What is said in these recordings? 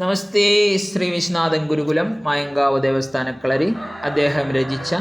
നമസ്തേ ശ്രീ വിശ്വനാഥൻ ഗുരുകുലം മായങ്കാവ് ദേവസ്ഥാനക്കളരി. അദ്ദേഹം രചിച്ച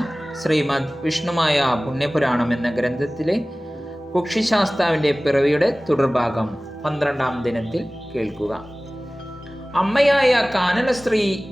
ശ്രീമദ് വിഷ്ണുമായ പുണ്യപുരാണം എന്ന ഗ്രന്ഥത്തിലെ കുക്ഷിശാസ്താവിന്റെ പിറവിയുടെ തുടർഭാഗം പന്ത്രണ്ടാം ദിനത്തിൽ കേൾക്കുക. അമ്മയായ കാനന സ്ത്രീ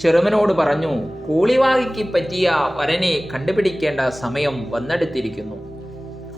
ചെറുമനോട് പറഞ്ഞു കൂളിവാഹിക്ക് പറ്റിയ വരനെ കണ്ടുപിടിക്കേണ്ട സമയം വന്നെടുത്തിരിക്കുന്നു.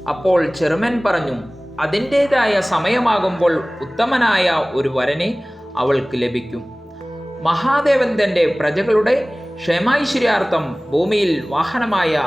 അപ്പോൾ ചെറുമൻ പറഞ്ഞു അതിന്റേതായ സമയമാകുമ്പോൾ ഉത്തമനായ ഒരു വരനെ അവൾക്ക് ലഭിക്കും. മഹാദേവൻ തന്റെ പ്രജകളുടെ ക്ഷമാശ്വര്യാർത്ഥം ഭൂമിയിൽ വാഹനമായ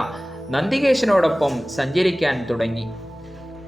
നന്ദികേശനോടൊപ്പം സഞ്ചരിക്കാൻ തുടങ്ങി.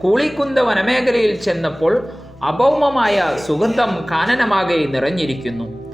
കൂളിക്കുന്ത വനമേഖലയിൽ ചെന്നപ്പോൾ അഭൗമമായ സുഗന്ധം കാനനമാകെ നിറഞ്ഞിരിക്കുന്നു.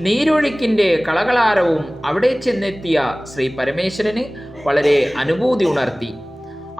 നീരൊഴുക്കിന്റെ കളകളാരവും അവിടെ ചെന്നെത്തിയ ശ്രീ പരമേശ്വരന് വളരെ അനുഭൂതി ഉണർത്തി.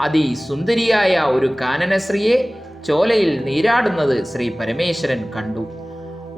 അതിസുന്ദരിയായ ഒരു കാനനശ്രീയെ ചോലയിൽ നീരാടുന്നത് ശ്രീ പരമേശ്വരൻ കണ്ടു.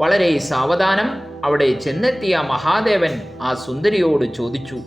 വളരെ സാവധാനം അവിടെ ചെന്നെത്തിയ മഹാദേവൻ ആ സുന്ദരിയോട് ചോദിച്ചു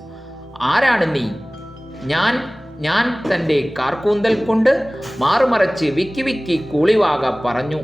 ആരാണ് നീ? ഞാൻ ഞാൻ തന്റെ കാർക്കൂന്തൽ കൊണ്ട് മാറുമറച്ച് വിക്കി വിക്കി കൂളിവാക പറഞ്ഞു.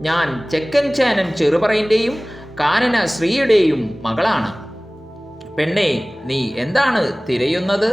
ഞാൻ ചെക്കൻ ചേനൻ ചെറുപറയിന്റെയും കാനന ശ്രീയുടെയും മകളാണ്. പെണ്ണേ നീ എന്താണ് തിരയുന്നത്?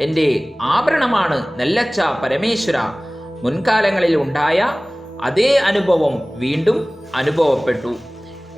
എന്റെ ആഭരണമാണ് നെല്ലച്ച പരമേശ്വര. മുൻകാലങ്ങളിൽ ഉണ്ടായ അതേ അനുഭവം വീണ്ടും അനുഭവപ്പെട്ടു.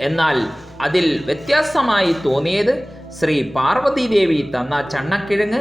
എന്നാൽ അതിൽ വ്യത്യാസമായി തോന്നിയത് ശ്രീ പാർവതീദേവി തന്ന ചണ്ണക്കിഴങ്ങ്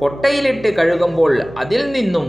കൊട്ടയിലിട്ട് കഴുകുമ്പോൾ അതിൽ നിന്നും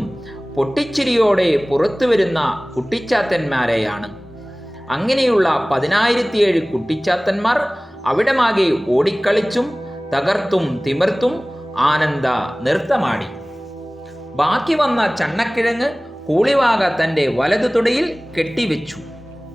പൊട്ടിച്ചിരിയോടെ പുറത്തു വരുന്ന കുട്ടിച്ചാത്തന്മാരെയാണ്. അങ്ങനെയുള്ള പതിനായിരത്തിയേഴ് കുട്ടിച്ചാത്തന്മാർ അവിടമാകെ ഓടിക്കളിച്ചും തകർത്തും തിമിർത്തും ആനന്ദ നൃത്തമാടി. ബാക്കി വന്ന ചണ്ണക്കിഴങ്ങ് കൂളിവാക തന്റെ വലതു തുടയിൽ കെട്ടിവെച്ചു.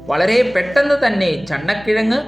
വളരെ പെട്ടെന്ന് തന്നെ ചണ്ണക്കിഴങ്ങ്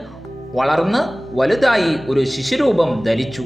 വളർന്ന് വലുതായി ഒരു ശിശുരൂപം ധരിച്ചു.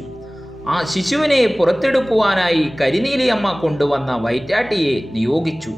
ആ ശിശുവിനെ പുറത്തെടുക്കുവാനായി കരിനീലിയമ്മ കൊണ്ടുവന്ന വൈറ്റാട്ടിയെ നിയോഗിച്ചു.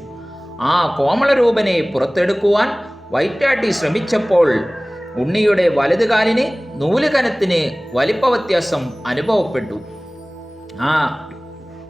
ആ കോമളരൂപനെ പുറത്തെടുക്കുവാൻ വൈറ്റാട്ടി ശ്രമിച്ചപ്പോൾ ഉണ്ണിയുടെ വലതുകാലിന് നൂലുകനത്തിന് വലിപ്പ വ്യത്യാസം അനുഭവപ്പെട്ടു. ആ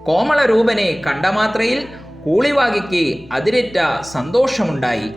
കോമളരൂപനെ കണ്ട മാത്രയിൽ കൂളിവാകിക്ക് അതിരറ്റ സന്തോഷമുണ്ടായി.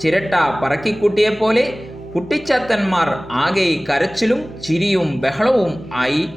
ചിരട്ട പറക്കിക്കുട്ടിയെപ്പോലെ കുട്ടിച്ചാത്തന്മാർ ആകെ കരച്ചിലും ചിരിയും ബഹളവും ആയി.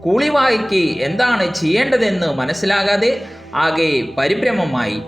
കൂളിവായിക്ക് എന്താണ് ചെയ്യേണ്ടതെന്ന് മനസ്സിലാകാതെ ആകെ പരിഭ്രമമായി.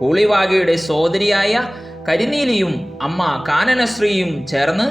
കൂളിവാകയുടെ സോദരിയായ കരിനീലിയും അമ്മ കാനനശ്രീയും ചേർന്ന്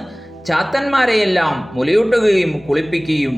ചാത്തന്മാരെയെല്ലാം മുലയൂട്ടുകയും കുളിപ്പിക്കുകയും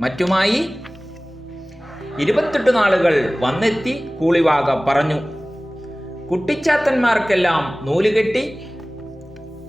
മറ്റുമായി ഇരുപത്തെട്ട് നാളുകൾ വന്നെത്തി കൂളിവാക പറഞ്ഞു. കുട്ടിച്ചാത്തന്മാർക്കെല്ലാം നൂലുകെട്ടി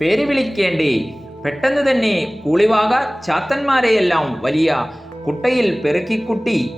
പേര് വിളിക്കേണ്ടി പെട്ടെന്ന് തന്നെ കൂളിവാക ചാത്തന്മാരെയെല്ലാം വലിയ കുട്ടയിൽ പെറുക്കിക്കുട്ടി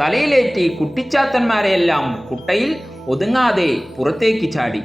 തലയിലേറ്റി കുട്ടിച്ചാത്തന്മാരെയെല്ലാം കുട്ടയിൽ ഒതുങ്ങാതെ പുറത്തേക്ക് ചാടി.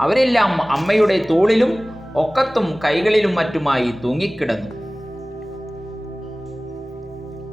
അവരെല്ലാം അമ്മയുടെ തോളിലും ഒക്കത്തും കൈകളിലും മറ്റുമായി തൂങ്ങിക്കിടന്നു.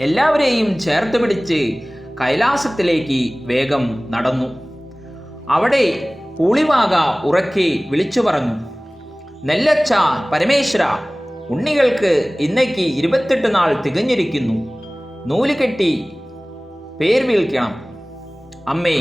എല്ലാവരെയും ചേർത്ത് പിടിച്ച് കൈലാസത്തിലേക്ക് വേഗം നടന്നു. അവിടെ പൂളിവാക ഉറക്കി വിളിച്ചു പറഞ്ഞു നെല്ലച്ച പരമേശ്വര ഉണ്ണികൾക്ക് ഇന്നേക്ക് ഇരുപത്തെട്ട് നാൾ തികഞ്ഞിരിക്കുന്നു. നൂൽ കെട്ടി പേർ വിളിക്കണം അമ്മേ.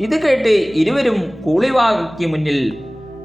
ഇത് കേട്ട് ഇരുവരും കൂളിവാകയ്ക്ക് മുന്നിൽ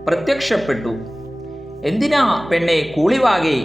പ്രത്യക്ഷപ്പെട്ടു. എന്തിനാ പെണ്ണെ കൂളിവാകെ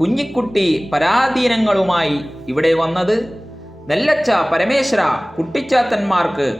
കുഞ്ഞിക്കുട്ടി പരാധീനങ്ങളുമായി ഇവിടെ വന്നത്. നെല്ലച്ച പരമേശ്വര കുട്ടിച്ചാത്തന്മാർക്ക്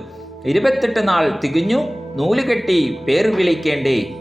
ഇരുപത്തെട്ട് നാൾ തികഞ്ഞു. നൂലുകെട്ടി പേർ വിളിക്കേണ്ടേ.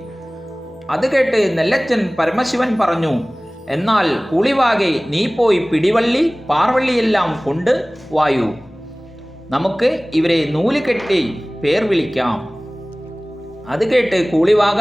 അത് കേട്ട് നെല്ലച്ചൻ പരമശിവൻ പറഞ്ഞു എന്നാൽ കൂളിവാകെ നീ പോയി പിടിവള്ളി പാർവള്ളിയെല്ലാം കൊണ്ട് വായു. നമുക്ക് ഇവരെ നൂലുകെട്ടി പേർ വിളിക്കാം. അത് കേട്ട് കൂളിവാക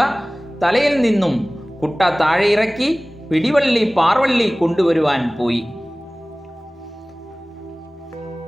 തലയിൽ നിന്നും കുട്ട താഴെ ഇറക്കി പിടിവള്ളി പാർവള്ളി കൊണ്ടുവരുവാൻ പോയി.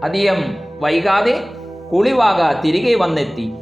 അധികം വൈകാതെ കുളിവാക തിരികെ വന്നെത്തി.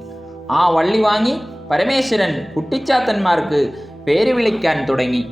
ആ വള്ളി വാങ്ങി പരമേശ്വരൻ കുട്ടിച്ചാത്തന്മാർക്ക് പേര് വിളിക്കാൻ തുടങ്ങി.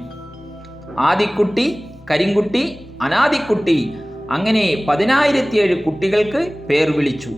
ആദിക്കുട്ടി കരിങ്കുട്ടി അനാദിക്കുട്ടി അങ്ങനെ പതിനായിരത്തി ഏഴ് കുട്ടികൾക്ക് പേർ വിളിച്ചു.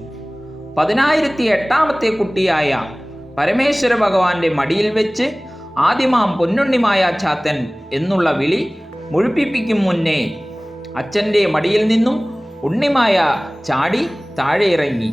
പതിനായിരത്തി എട്ടാമത്തെ കുട്ടിയായ പരമേശ്വര ഭഗവാന്റെ മടിയിൽ വെച്ച് ആദിമാം പൊന്നുണ്ണിമായ ചാത്തൻ എന്നുള്ള വിളി മുഴുപ്പിപ്പിക്കും മുന്നേ അച്ഛന്റെ മടിയിൽ നിന്നും ഉണ്ണിമായ ചാടി താഴെ ഇറങ്ങി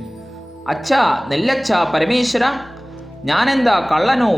അച്ഛ നെല്ലച്ഛ പരമേശ്വര ഞാനെന്താ കള്ളനോ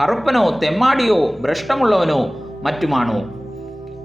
കറുപ്പനോ തെമ്മാടിയോ ഭ്രഷ്ടമുള്ളവനോ മറ്റുമാണോ?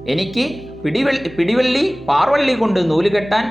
എനിക്ക് പിടിവെള്ളി പിടിവള്ളി പാർവള്ളി കൊണ്ട് നൂലുകെട്ടാൻ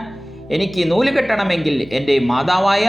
എനിക്ക് നൂൽ കെട്ടണമെങ്കിൽ എന്റെ മാതാവായ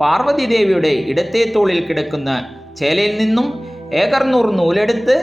പാർവതി ദേവിയുടെ ഇടത്തേ തോളിൽ കിടക്കുന്ന ചേലയിൽ നിന്നും ഏകർനൂർ നൂലെടുത്ത്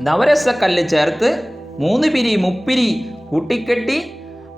നവരസക്കല്ല് ചേർത്ത് മൂന്ന് പിരി മുപ്പിരി കൂട്ടിക്കെട്ടി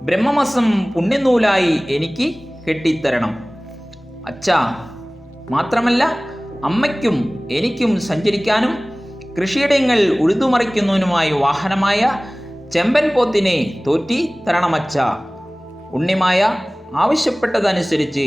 ബ്രഹ്മമസം പുണ്യനൂലായി എനിക്ക് കെട്ടിത്തരണം. അച്ഛ മാത്രമല്ല അമ്മയ്ക്കും എനിക്കും സഞ്ചരിക്കാനും കൃഷിയിടങ്ങൾ ഉഴുതുമറിക്കുന്നതിനുമായി വാഹനമായ ചെമ്പൻ പോത്തിനെ തോറ്റി തരണമച്ച ഉണ്ണിമായ ആവശ്യപ്പെട്ടതനുസരിച്ച്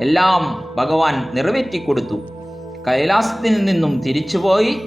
എല്ലാം ഭഗവാൻ നിറവേറ്റിക്കൊടുത്തു. കൈലാസത്തിൽ നിന്നും തിരിച്ചുപോയി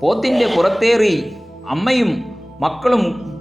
പോത്തിന്റെ പുറത്തേറി അമ്മയും മക്കളും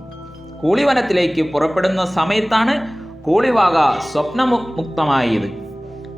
കൂളിവനത്തിലേക്ക് പുറപ്പെടുന്ന സമയത്താണ് കൂളിവാക സ്വപ്നമുക്തമായത്.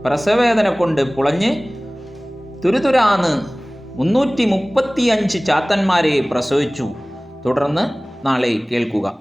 പ്രസവേദന കൊണ്ട് പുളഞ്ഞ് തുരുതുരാന്ന് മുന്നൂറ്റി മുപ്പത്തിയഞ്ച് ചാത്തന്മാരെ പ്രസവിച്ചു. തുടർന്ന് നാളെ കേൾക്കുക.